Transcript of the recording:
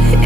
good